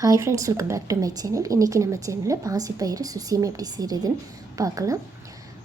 Hi friends welcome back to my channel இன்றைக்கி நம்ம சேனலில் பாசிப்பயிறு சுசியம் எப்படி செய்கிறதுன்னு பார்க்கலாம்.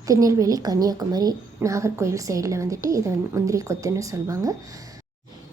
திருநெல்வேலி கன்னியாகுமரி நாகர்கோயில் சைடில் வந்துட்டு இதை வந்து முந்திரி கொத்துன்னு சொல்லுவாங்க.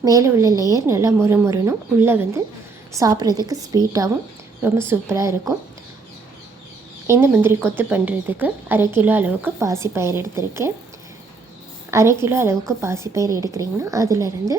மேலே உள்ள லேயர் நல்லா முறு மொறுனும் உள்ளே வந்து சாப்பிட்றதுக்கு ஸ்வீட்டாகவும் ரொம்ப சூப்பராக இருக்கும். இந்த முந்திரி கொத்து பண்ணுறதுக்கு அரை கிலோ அளவுக்கு பாசிப்பயிறு எடுத்திருக்கேன். அரை கிலோ அளவுக்கு பாசிப்பயிறு எடுக்கிறீங்கன்னா அதிலிருந்து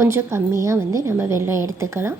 கொஞ்சம் கம்மியாக வந்து நம்ம வெள்ளம் எடுத்துக்கலாம்.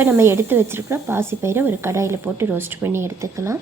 இப்போ நம்ம எடுத்து வச்சுருக்கிற பாசிப்பயிரை ஒரு கடாயில் போட்டு ரோஸ்ட் பண்ணி எடுத்துக்கலாம்.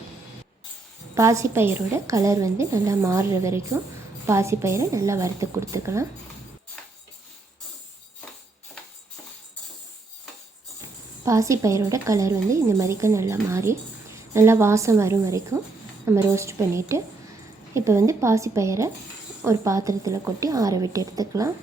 பாசிப்பயிரோட கலர் வந்து நல்லா மாறுற வரைக்கும் பாசிப்பயிரை நல்லா வறுத்து கொடுத்துக்கலாம். பாசிப்பயிரோட கலர் வந்து இந்த மாதிரிக்கு நல்லா மாறி நல்லா வாசம் வரும் வரைக்கும் நம்ம ரோஸ்ட் பண்ணிவிட்டு இப்போ வந்து பாசிப்பயிரை ஒரு பாத்திரத்தில் கொட்டி ஆற விட்டு எடுத்துக்கலாம்.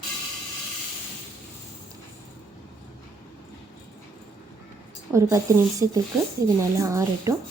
ஒரு பத்து நிமிஷத்துக்கு இது நல்லா ஆறட்டும்.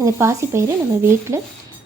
இந்த பாசிப்பயிரை நம்ம வீட்டில்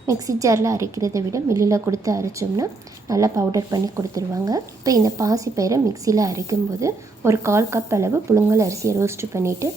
மிக்ஸி ஜாரில் அரைக்கிறதை விட மில்லில் கொடுத்து அரைச்சோம்னா நல்லா பவுடர் பண்ணி கொடுத்துருவாங்க. இப்போ இந்த பாசிப்பயிரை மிக்சியில் அரைக்கும்போது ஒரு கால் கப் அளவு புழுங்கல் அரிசியை ரோஸ்ட் பண்ணிவிட்டு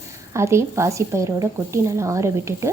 அதையும் பாசிப்பயிரோட கொட்டி நல்லா ஆற விட்டுட்டு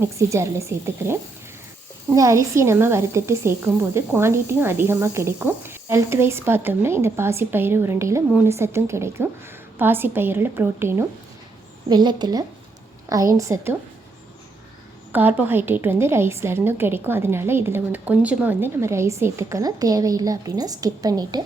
மிக்ஸி ஜாரில் சேர்த்துக்கிறேன். இந்த அரிசியை நம்ம வறுத்துட்டு சேர்க்கும்போது குவான்டிட்டியும் அதிகமாக கிடைக்கும். ஹெல்த் வைஸ் பார்த்தோம்னா இந்த பாசிப்பயிறு உருண்டையில் மூணு சத்தும் கிடைக்கும். பாசிப்பயிரில் ப்ரோட்டீனும் வெள்ளத்தில் அயன் சத்தும் கார்போஹைட்ரேட் வந்து ரைஸ்லேருந்தும் கிடைக்கும். அதனால இதில் வந்து கொஞ்சமாக வந்து நம்ம ரைஸ் சேர்த்துக்கலாம். தேவையில்லை அப்படின்னா ஸ்கிப் பண்ணிவிட்டு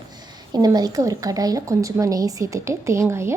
இந்த மாதிரிக்கு ஒரு கடாயில் கொஞ்சமாக நெய் சேர்த்துட்டு தேங்காயை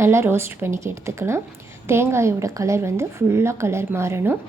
நல்லா ரோஸ்ட் பண்ணிக்க எடுத்துக்கலாம். தேங்காயோட கலர் வந்து ஃபுல்லாக கலர் மாறணும்.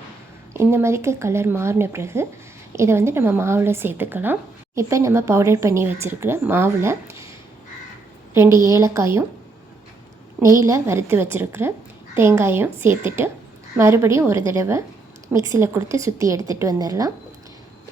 இந்த மாதிரிக்கு கலர் மாறின பிறகு இதை வந்து நம்ம மாவில் சேர்த்துக்கலாம். இப்போ நம்ம பவுடர் பண்ணி வச்சுருக்கிற மாவில் ரெண்டு ஏலக்காயும் நெய்யில் வறுத்து வச்சுருக்கிற தேங்காயும் சேர்த்துட்டு மறுபடியும் ஒரு தடவை மிக்சியில் கொடுத்து சுற்றி எடுத்துகிட்டு வந்துடலாம்.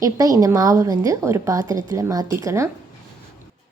இப்போ இந்த மாவை வந்து ஒரு பாத்திரத்தில் மாற்றிக்கலாம்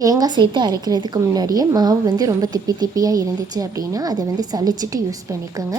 தேங்காய் சேர்த்து அரைக்கிறதுக்கு முன்னாடியே மாவு வந்து ரொம்ப திப்பி திப்பியாக இருந்துச்சு அப்படின்னா அதை வந்து சளிச்சிட்டு யூஸ் பண்ணிக்கோங்க.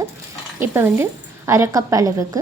இப்போ வந்து அரை கப் அளவுக்கு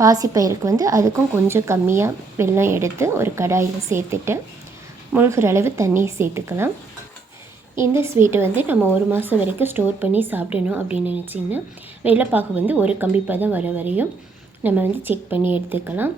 பாசிப்பயிருக்கு வந்து அதுக்கும் கொஞ்சம் கம்மியாக வெல்லம் எடுத்து ஒரு கடாயில் சேர்த்துட்டு முழுகிற அளவு தண்ணி சேர்த்துக்கலாம். இந்த ஸ்வீட்டு வந்து நம்ம ஒரு மாதம் வரைக்கும் ஸ்டோர் பண்ணி சாப்பிடணும் அப்படின்னு நினச்சிங்கன்னா வெள்ளைப்பாக்கு வந்து ஒரு கம்பி பதம் வர வரையும் நம்ம வந்து செக் பண்ணி எடுத்துக்கலாம்.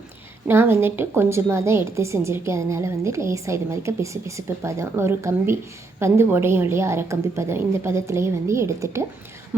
நான் வந்துட்டு கொஞ்சமாக தான் எடுத்து செஞ்சுருக்கேன். அதனால் வந்து லேசாக இது மாதிரிக்க பிசு பிசுப்பு பதம் ஒரு கம்பி வந்து உடையும் இல்லையா அரை கம்பி பதம் இந்த பதத்துலேயே வந்து எடுத்துகிட்டு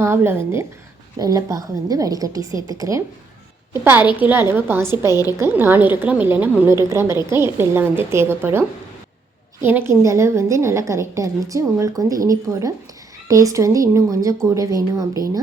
மாவில் வந்து வெள்ளைப்பாக வந்து வடிகட்டி சேர்த்துக்கிறேன். இப்போ அரை கிலோ அளவு பாசி பயிருக்கு நானூறு கிராம் இல்லைன்னா முந்நூறு கிராம் வரைக்கும் வெள்ளம் வந்து தேவைப்படும். எனக்கு இந்த அளவு வந்து நல்லா கரெக்டாக இருந்துச்சு. உங்களுக்கு வந்து இனிப்போட டேஸ்ட் வந்து இன்னும் கொஞ்சம் கூட வேணும் அப்படின்னா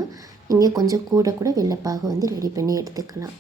இங்கே கொஞ்சம் கூட கூட வெள்ளைப்பாக வந்து ரெடி பண்ணி எடுத்துக்கலாம்.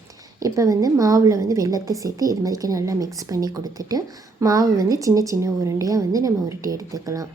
இப்போ வந்து மாவில் வந்து வெள்ளத்தை சேர்த்து இது மாதிரிக்கு நல்லா மிக்ஸ் பண்ணி கொடுத்துட்டு மாவு வந்து சின்ன சின்ன உருண்டையாக வந்து நம்ம உருட்டி எடுத்துக்கலாம்.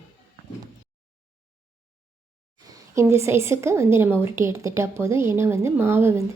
இந்த சைஸுக்கு வந்து நம்ம உருட்டி எடுத்துட்டால் போதும். ஏன்னா வந்து மாவை வந்து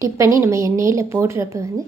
டிப் பண்ணி நம்ம எண்ணெயில் போடுறப்ப வந்து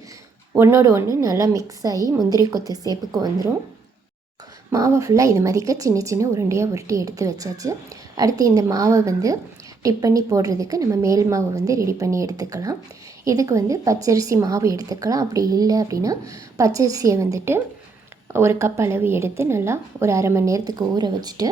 ஒன்றோடு ஒன்று நல்லா மிக்ஸ் ஆகி முந்திரி கொத்து சேப்புக்கு வந்துடும் மாவை ஃபுல்லாக இது மாதிரிக்க சின்ன சின்ன உருண்டையாக உருட்டி எடுத்து வச்சாச்சு. அடுத்து இந்த மாவை வந்து டிப் பண்ணி போடுறதுக்கு நம்ம மேல் மாவு வந்து ரெடி பண்ணி எடுத்துக்கலாம். இதுக்கு வந்து பச்சரிசி மாவு எடுத்துக்கலாம். அப்படி இல்லை அப்படின்னா பச்சரிசியை வந்துட்டு ஒரு கப் அளவு எடுத்து நல்லா ஒரு அரை மணி நேரத்துக்கு ஊற வச்சுட்டு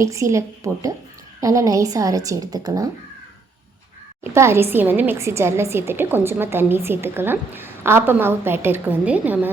மிக்சியில் போட்டு நல்லா நைஸாக அரைச்சி எடுத்துக்கலாம். இப்போ அரிசியை வந்து மிக்ஸி ஜாரில் சேர்த்துட்டு கொஞ்சமாக தண்ணி சேர்த்துக்கலாம். ஆப்ப மாவு பேட்டருக்கு வந்து நம்ம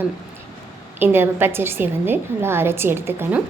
இந்த பச்சரிசியை வந்து நல்லா அரைச்சி எடுத்துக்கணும்.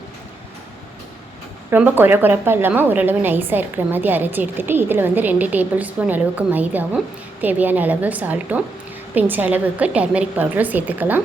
ரொம்ப குறை குறைப்பாக இல்லாமல் ஓரளவு நைஸாக இருக்கிற மாதிரி அரைச்சி எடுத்துகிட்டு இதில் வந்து ரெண்டு டேபிள் ஸ்பூன் அளவுக்கு மைதாவும் தேவையான அளவு சால்ட்டும் பிஞ்ச் அளவுக்கு டர்மெரிக் பவுடரும் சேர்த்துக்கலாம்.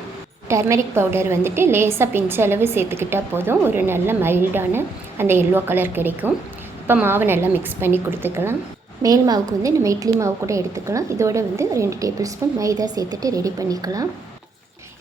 டர்மெரிக் பவுடர் வந்துட்டு லேசாக பிஞ்ச் அளவு சேர்த்துக்கிட்டால் போதும். ஒரு நல்ல மைல்டான அந்த எல்லோ கலர் கிடைக்கும். இப்போ மாவு நல்லா மிக்ஸ் பண்ணி கொடுத்துக்கலாம். மேல் மாவுக்கு வந்து நம்ம இட்லி மாவு கூட எடுத்துக்கலாம். இதோட வந்து ரெண்டு டேபிள் ஸ்பூன் மைதா சேர்த்துட்டு ரெடி பண்ணிக்கலாம்.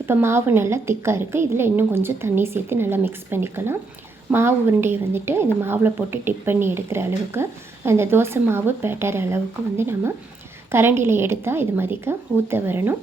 இப்போ மாவு நல்லா திக்காக இருக்குது இதில் இன்னும் கொஞ்சம் தண்ணி சேர்த்து நல்லா மிக்ஸ் பண்ணிக்கலாம். மாவு உருண்டையை வந்துட்டு இந்த மாவில் போட்டு டிப் பண்ணி எடுக்கிற அளவுக்கு அந்த தோசை மாவு பேட்டர் அளவுக்கு வந்து நம்ம கரண்டியில் எடுத்தால் இது மாதிரிக்க ஊற்ற வரணும்.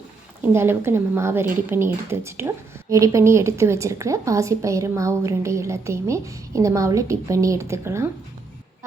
இந்த அளவுக்கு நம்ம மாவை ரெடி பண்ணி எடுத்து வச்சுட்டோம். ரெடி பண்ணி எடுத்து வச்சுருக்கிற பாசிப்பயிறு மாவு உருண்டை எல்லாத்தையுமே இந்த மாவில் டிப் பண்ணி எடுத்துக்கலாம்.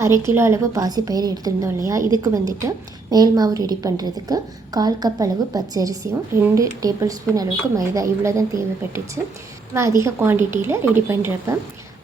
அரை கிலோ அளவு பாசிப்பயிறு எடுத்திருந்தோம் இல்லையா? இதுக்கு வந்துட்டு மேல் மாவு ரெடி பண்ணுறதுக்கு கால் கப் அளவு பச்சரிசியும் ரெண்டு டேபிள் ஸ்பூன் அளவுக்கு மைதா. இவ்வளோ தான் தேவைப்பட்டுச்சு அதிக குவான்டிட்டியில் ரெடி பண்ணுறப்ப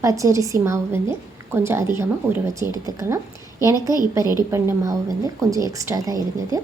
பச்சரிசி மாவு வந்து கொஞ்சம் அதிகமாக ஊற வச்சு எடுத்துக்கலாம். எனக்கு இப்போ ரெடி பண்ண மாவு வந்து கொஞ்சம் எக்ஸ்ட்ரா தான் இருந்தது.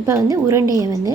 இப்போ வந்து உருண்டையை வந்து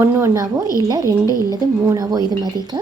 ஒன்று ஒன்றாவோ இல்லை ரெண்டு இல்லது மூணாவோ இது மாதிரிக்கா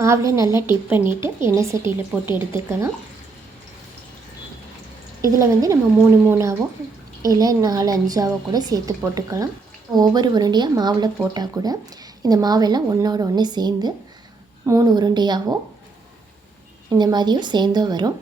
மாவில் நல்லா டிப் பண்ணிவிட்டு எண்ணெய் சட்டியில் போட்டு எடுத்துக்கலாம். இதில் வந்து நம்ம மூணு மூணாவோ இல்லை நாலு அஞ்சாவோ கூட சேர்த்து போட்டுக்கலாம். ஒவ்வொரு உருண்டையாக மாவில் போட்டால் கூட இந்த மாவெல்லாம் ஒன்றோட ஒன்று சேர்ந்து மூணு உருண்டையாகவோ இந்த மாதிரியும் சேர்ந்தோ வரும்.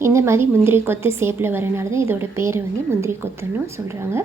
இந்த மாதிரி முந்திரி கொத்து ஷேப்பில் வரனால தான் இதோட பேர் வந்து முந்திரி கொத்துன்னு சொல்கிறாங்க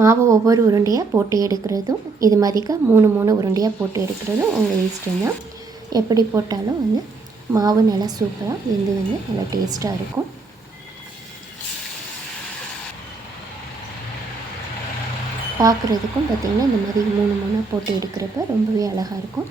மாவு ஒவ்வொரு உருண்டையாக போட்டு எடுக்கிறதும் இது மாதிரிக்கா மூணு மூணு உருண்டையாக போட்டு எடுக்கிறதும் உங்கள் இஷ்டம் தான் எப்படி போட்டாலும் வந்து மாவு நல்லா சூப்பராக வெந்து வந்து நல்லா டேஸ்ட்டாக இருக்கும். பார்க்குறதுக்கும் பார்த்திங்கன்னா இந்த மாதிரி மூணு மூணாக போட்டு எடுக்கிறப்ப ரொம்பவே அழகாக இருக்கும்.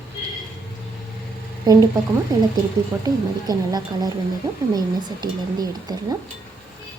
ரெண்டு பக்கமும் நல்லா திருப்பி போட்டு இது மாதிரிக்க நல்லா கலர் வந்ததும் நம்ம எண்ணெய் சட்டியிலேருந்து எடுத்துடலாம்.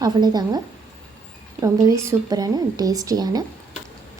அவ்வளோதாங்க ரொம்பவே சூப்பரான டேஸ்டியான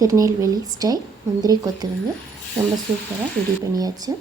திருநெல்வேலி ஸ்டைல் முந்திரி கொத்து வந்து ரொம்ப சூப்பராக ரெடி பண்ணியாச்சு.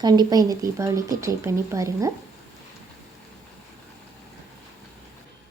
கண்டிப்பாக இந்த தீபாவளிக்கு ட்ரை பண்ணி பாருங்கள்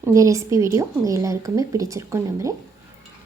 இந்த ரெசிபி வீடியோ உங்கள் எல்லாருக்குமே பிடிச்சிருக்கும் நம்புகிறேன்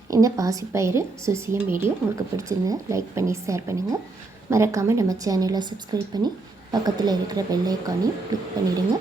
இந்த பாசிப்பயிறு சுசியம் வீடியோ உங்களுக்கு பிடிச்சிருந்தா லைக் பண்ணி ஷேர் பண்ணுங்கள் மறக்காமல் நம்ம சேனலை சப்ஸ்கிரைப் பண்ணி பக்கத்தில் இருக்கிற பெல் ஐக்கானையும் கிளிக் பண்ணிவிடுங்க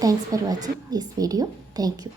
தேங்க்ஸ் ஃபார் வாட்சிங் திஸ் வீடியோ தேங்க்யூ